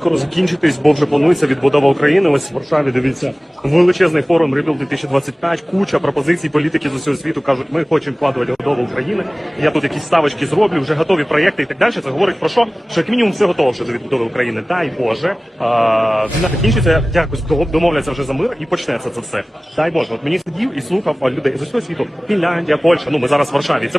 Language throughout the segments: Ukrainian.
скоро закінчитись, бо вже планується відбудова України. Ось в Варшаві дивіться величезний форум Rebuild 2025, Куча пропозицій політики з усього світу кажуть, ми хочемо вкладувати відбудову України. Я тут якісь ставочки зроблю, вже готові проєкти і так далі. Це говорить про що? Що як мінімум все готово ще до відбудови України. Дай Боже, а, війна закінчиться, якось домовляться вже за мир і почнеться це все. Дай Боже, от мені сидів і слухав людей з усього світу. Фінляндія, Польща. Ну ми зараз в Варшаві. Це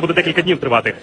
буде декілька днів тривати.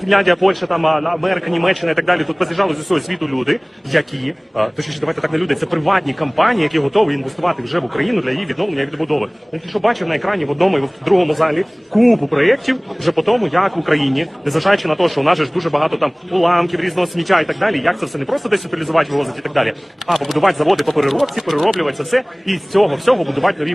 Фінляндія, Польща, там Америка, Німеччина і так далі. Тут поз'їжджали з усього світу люди, які точніше, давайте так не люди. Це приватні компанії, які готові інвестувати вже в Україну для її відновлення і відбудови. Я тільки що бачив на екрані в одному і в другому залі купу проєктів вже по тому, як в Україні, незважаючи на те, що у нас же ж дуже багато там уламків, різного сміття і так далі. Як це все не просто десь утилізувати, вивозити і так далі, а побудувати заводи по переробці, перероблювати це все і з цього всього будувати нові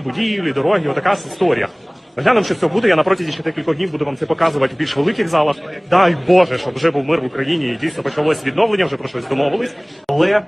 будівлі, дороги. Отака історія. Глянемо, що це буде. Я на протязі ще декількох днів буду вам це показувати в більш великих залах. Дай Боже, щоб вже був мир в Україні і дійсно почалось відновлення, вже про щось домовились. Але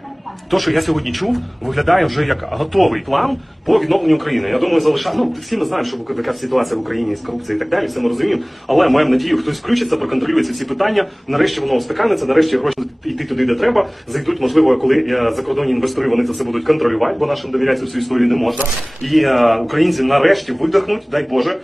то, що я сьогодні чув, виглядає вже як готовий план по відновленню України. Я думаю, залишаю. Ну всі ми знаємо, що яка ситуація в Україні з корупцією і так далі. Все ми розуміємо. Але маємо надію, хтось включиться, проконтролює ці всі питання. Нарешті воно устаканиться, нарешті гроші йти туди, де треба. Зайдуть, можливо, коли е, закордонні інвестори вони це все будуть контролювати, бо нашим довіряти всю історію не можна. І е, українці нарешті видихнуть, дай Боже, е,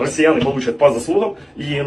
росіяни получать по заслугам. І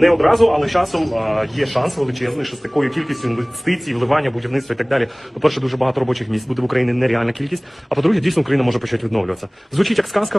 не одразу, але часом є шанс величезний, що з такою кількістю інвестицій, вливання, будівництва і так далі. По-перше, дуже багато робочих місць буде в Україні нереальна кількість. А по-друге, дійсно Україна може почати відновлюватися. Звучить як сказка.